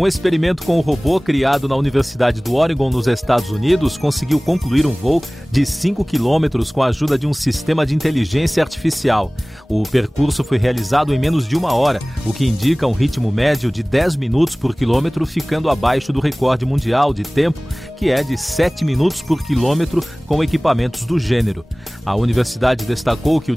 Um experimento com o robô criado na Universidade do Oregon, nos Estados Unidos, conseguiu concluir um voo de 5 quilômetros com a ajuda de um sistema de inteligência artificial. O percurso foi realizado em menos de uma hora, o que indica um ritmo médio de 10 minutos por quilômetro, ficando abaixo do recorde mundial de tempo, que é de 7 minutos por quilômetro com equipamentos do gênero. A universidade destacou que o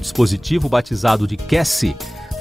dispositivo, batizado de Cassie,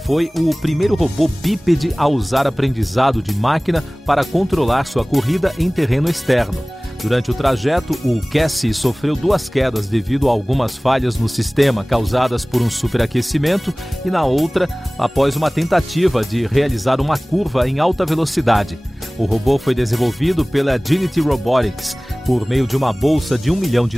foi o primeiro robô bípede a usar aprendizado de máquina para controlar sua corrida em terreno externo. Durante o trajeto, o Cassie sofreu duas quedas devido a algumas falhas no sistema causadas por um superaquecimento e na outra após uma tentativa de realizar uma curva em alta velocidade. O robô foi desenvolvido pela Agility Robotics por meio de uma bolsa de um milhão de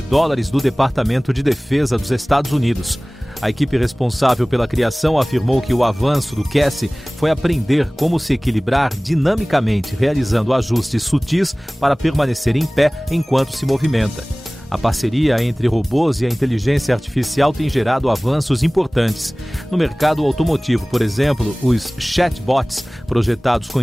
dólares do Departamento de Defesa dos Estados Unidos. A equipe responsável pela criação afirmou que o avanço do Cassie foi aprender como se equilibrar dinamicamente, realizando ajustes sutis para permanecer em pé enquanto se movimenta. A parceria entre robôs e a inteligência artificial tem gerado avanços importantes. No mercado automotivo, por exemplo, os chatbots, projetados com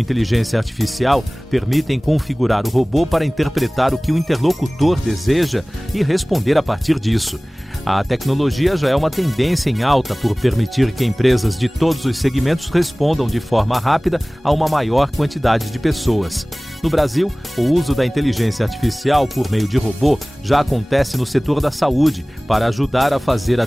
inteligência artificial, permitem configurar o robô para interpretar o que o interlocutor deseja e responder a partir disso. A tecnologia já é uma tendência em alta por permitir que empresas de todos os segmentos respondam de forma rápida a uma maior quantidade de pessoas. No Brasil, o uso da inteligência artificial por meio de robô já acontece no setor da saúde para ajudar a fazer a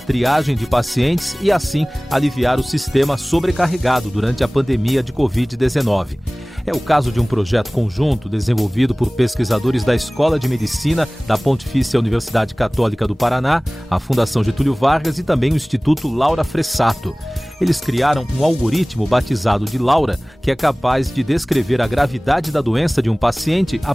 triagem de pacientes e, assim, aliviar o sistema sobrecarregado durante a pandemia de Covid-19. É o caso de um projeto conjunto desenvolvido por pesquisadores da Escola de Medicina da Pontifícia Universidade Católica do Paraná, a Fundação Getúlio Vargas e também o Instituto Laura Fressato. Eles criaram um algoritmo batizado de Laura, que é capaz de descrever a gravidade da doença de um paciente a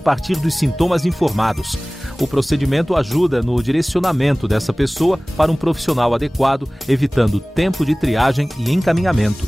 partir dos sintomas informados. O procedimento ajuda no direcionamento dessa pessoa para um profissional adequado, evitando tempo de triagem e encaminhamento.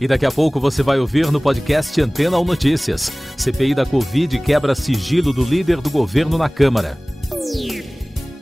E daqui a pouco você vai ouvir no podcast Antena ou Notícias. CPI da Covid quebra sigilo do líder do governo na Câmara.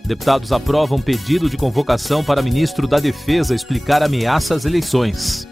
Deputados aprovam pedido de convocação para ministro da Defesa explicar ameaça às eleições.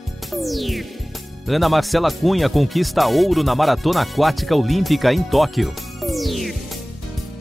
Ana Marcela Cunha conquista ouro na maratona aquática olímpica em Tóquio.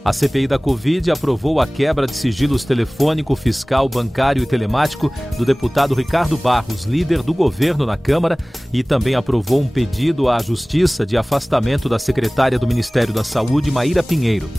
A CPI da Covid aprovou a quebra de sigilos telefônico, fiscal, bancário e telemático do deputado Ricardo Barros, líder do governo na Câmara, e também aprovou um pedido à Justiça de afastamento da secretária do Ministério da Saúde, Maíra Pinheiro.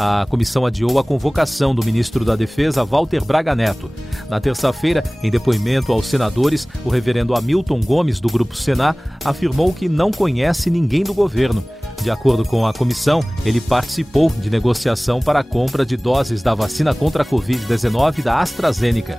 A comissão adiou a convocação do ministro da Defesa, Walter Braga Neto. Na terça-feira, em depoimento aos senadores, o reverendo Hamilton Gomes, do Grupo Senar, afirmou que não conhece ninguém do governo de acordo com a comissão, ele participou de negociação para a compra de doses da vacina contra a Covid-19 da AstraZeneca.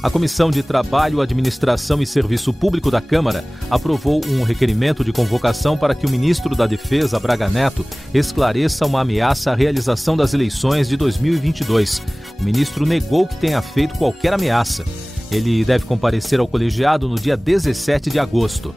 A Comissão de Trabalho, Administração e Serviço Público da Câmara aprovou um requerimento de convocação para que o ministro da Defesa, Braga Neto, esclareça uma ameaça à realização das eleições de 2022. O ministro negou que tenha feito qualquer ameaça. Ele deve comparecer ao colegiado no dia 17 de agosto.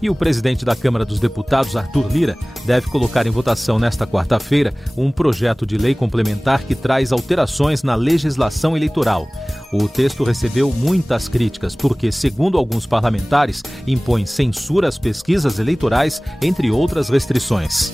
E o presidente da Câmara dos Deputados, Arthur Lira, deve colocar em votação nesta quarta-feira um projeto de lei complementar que traz alterações na legislação eleitoral. O texto recebeu muitas críticas porque, segundo alguns parlamentares, impõe censura às pesquisas eleitorais, entre outras restrições.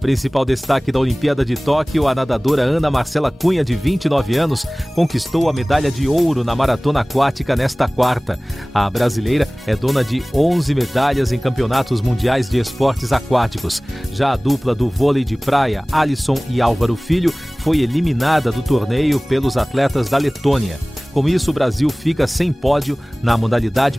Principal destaque da Olimpíada de Tóquio, a nadadora Ana Marcela Cunha, de 29 anos, conquistou a medalha de ouro na maratona aquática nesta quarta. A brasileira é dona de 11 medalhas em campeonatos mundiais de esportes aquáticos. Já a dupla do vôlei de praia, Alisson e Álvaro Filho, foi eliminada do torneio pelos atletas da Letônia. Com isso, o Brasil fica sem pódio na modalidade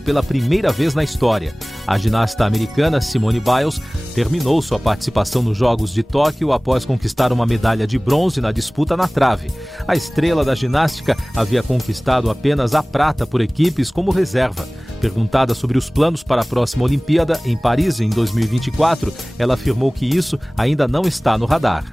pela primeira vez na história. A ginasta americana Simone Biles terminou sua participação nos Jogos de Tóquio após conquistar uma medalha de bronze na disputa na trave. A estrela da ginástica havia conquistado apenas a prata por equipes como reserva. Perguntada sobre os planos para a próxima Olimpíada em Paris em 2024, ela afirmou que isso ainda não está no radar.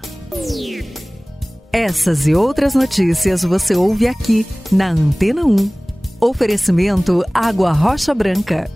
Essas e outras notícias você ouve aqui na Antena 1. Oferecimento Água Rocha Branca.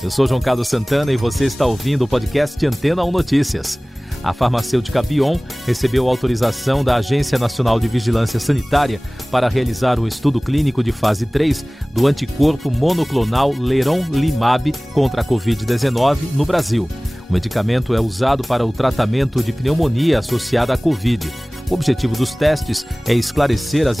Eu sou João Carlos Santana e você está ouvindo o podcast Antena 1 Notícias. A farmacêutica Bion recebeu autorização da Agência Nacional de Vigilância Sanitária para realizar o estudo clínico de fase 3 do anticorpo monoclonal Leronlimab contra a Covid-19 no Brasil. O medicamento é usado para o tratamento de pneumonia associada à Covid. O objetivo dos testes é esclarecer as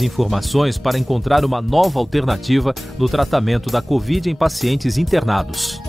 informações para encontrar uma nova alternativa no tratamento da Covid em pacientes internados.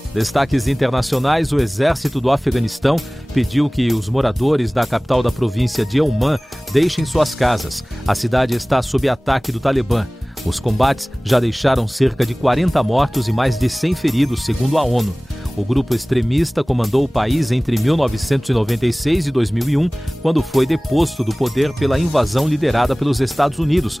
Destaques internacionais: o exército do Afeganistão pediu que os moradores da capital da província de Helmand deixem suas casas. A cidade está sob ataque do Talibã. Os combates já deixaram cerca de 40 mortos e mais de 100 feridos, segundo a ONU. O grupo extremista comandou o país entre 1996 e 2001, quando foi deposto do poder pela invasão liderada pelos Estados Unidos,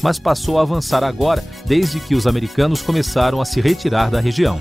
mas passou a avançar agora, desde que os americanos começaram a se retirar da região.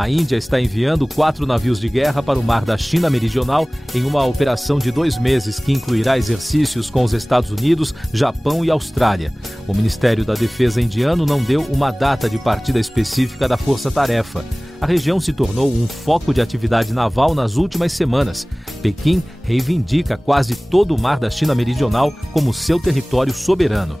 A Índia está enviando quatro navios de guerra para o Mar da China Meridional em uma operação de dois meses que incluirá exercícios com os Estados Unidos, Japão e Austrália. O Ministério da Defesa indiano não deu uma data de partida específica da força-tarefa. A região se tornou um foco de atividade naval nas últimas semanas. Pequim reivindica quase todo o Mar da China Meridional como seu território soberano.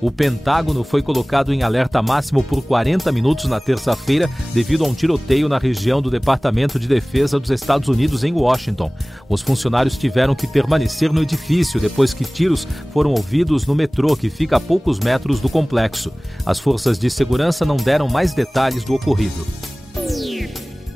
O Pentágono foi colocado em alerta máximo por 40 minutos na terça-feira devido a um tiroteio na região do Departamento de Defesa dos Estados Unidos em Washington. Os funcionários tiveram que permanecer no edifício depois que tiros foram ouvidos no metrô que fica a poucos metros do complexo. As forças de segurança não deram mais detalhes do ocorrido.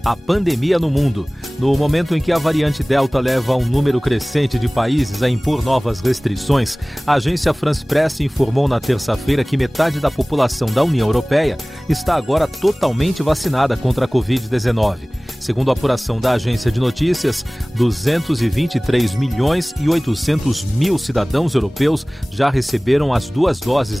A pandemia no mundo. No momento em que a variante Delta leva um número crescente de países a impor novas restrições, a agência France Press informou na terça-feira que metade da população da União Europeia está agora totalmente vacinada contra a Covid-19. Segundo a apuração da agência de notícias, 223 milhões e 800 mil cidadãos europeus já receberam as duas doses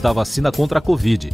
da vacina contra a Covid.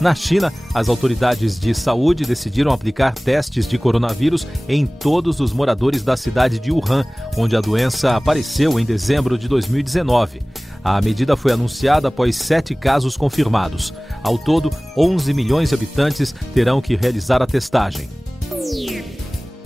Na China, as autoridades de saúde decidiram aplicar testes de coronavírus em todos os moradores da cidade de Wuhan, onde a doença apareceu em dezembro de 2019. A medida foi anunciada após sete casos confirmados. Ao todo, 11 milhões de habitantes terão que realizar a testagem.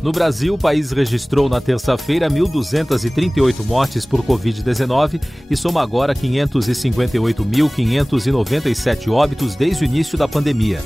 No Brasil, o país registrou na terça-feira 1.238 mortes por Covid-19 e soma agora 558.597 óbitos desde o início da pandemia.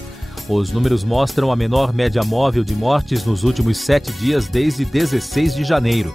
Os números mostram a menor média móvel de mortes nos últimos sete dias desde 16 de janeiro.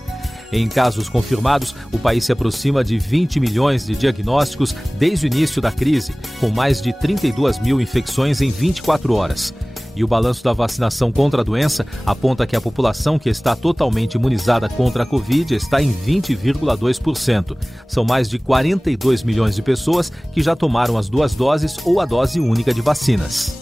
Em casos confirmados, o país se aproxima de 20 milhões de diagnósticos desde o início da crise, com mais de 32 mil infecções em 24 horas. E o balanço da vacinação contra a doença aponta que a população que está totalmente imunizada contra a Covid está em 20,2%. São mais de 42 milhões de pessoas que já tomaram as duas doses ou a dose única de vacinas.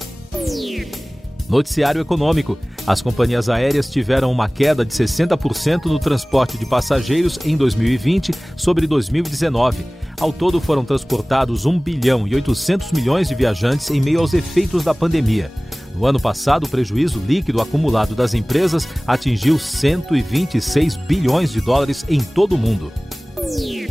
Noticiário Econômico. As companhias aéreas tiveram uma queda de 60% no transporte de passageiros em 2020 sobre 2019. Ao todo foram transportados 1 bilhão e 800 milhões de viajantes em meio aos efeitos da pandemia. No ano passado, o prejuízo líquido acumulado das empresas atingiu 126 bilhões de dólares em todo o mundo.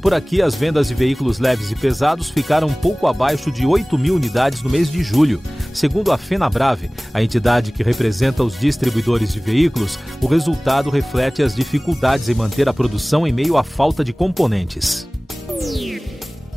Por aqui, as vendas de veículos leves e pesados ficaram um pouco abaixo de 8 mil unidades no mês de julho. Segundo a FenaBrave, a entidade que representa os distribuidores de veículos, o resultado reflete as dificuldades em manter a produção em meio à falta de componentes.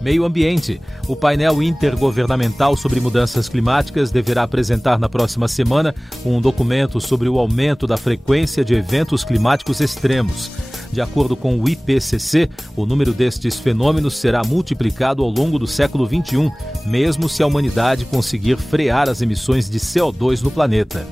Meio Ambiente. O painel intergovernamental sobre mudanças climáticas deverá apresentar na próxima semana um documento sobre o aumento da frequência de eventos climáticos extremos. De acordo com o IPCC, o número destes fenômenos será multiplicado ao longo do século XXI, mesmo se a humanidade conseguir frear as emissões de CO2 no planeta.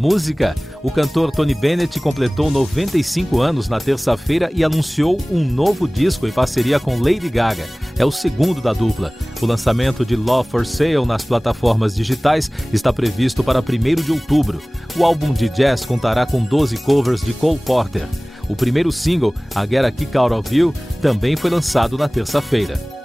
Música. O cantor Tony Bennett completou 95 anos na terça-feira e anunciou um novo disco em parceria com Lady Gaga. É o segundo da dupla. O lançamento de Love for Sale nas plataformas digitais está previsto para 1 de outubro. O álbum de jazz contará com 12 covers de Cole Porter. O primeiro single, A Get a Kick Out of You, também foi lançado na terça-feira.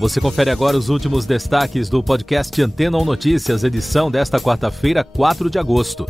Você confere agora os últimos destaques do podcast Antena ou Notícias, edição desta quarta-feira, 4 de agosto.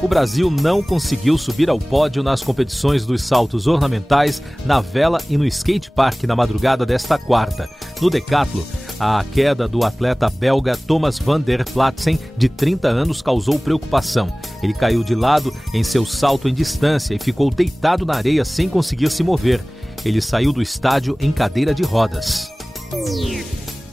O Brasil não conseguiu subir ao pódio nas competições dos saltos ornamentais, na vela e no skate park na madrugada desta quarta. No decatlo, A queda do atleta belga Thomas van der Platsen, de 30 anos, causou preocupação. Ele caiu de lado em seu salto em distância e ficou deitado na areia sem conseguir se mover. Ele saiu do estádio em cadeira de rodas.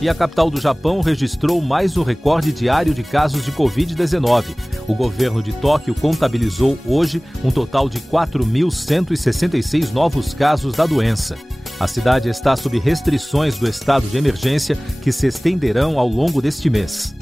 E a capital do Japão registrou mais um recorde diário de casos de Covid-19. O governo de Tóquio contabilizou hoje um total de 4.166 novos casos da doença. A cidade está sob restrições do estado de emergência que se estenderão ao longo deste mês.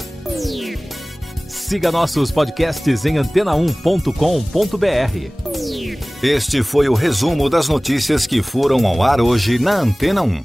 Siga nossos podcasts em antena1.com.br. Este foi o resumo das notícias que foram ao ar hoje na Antena 1.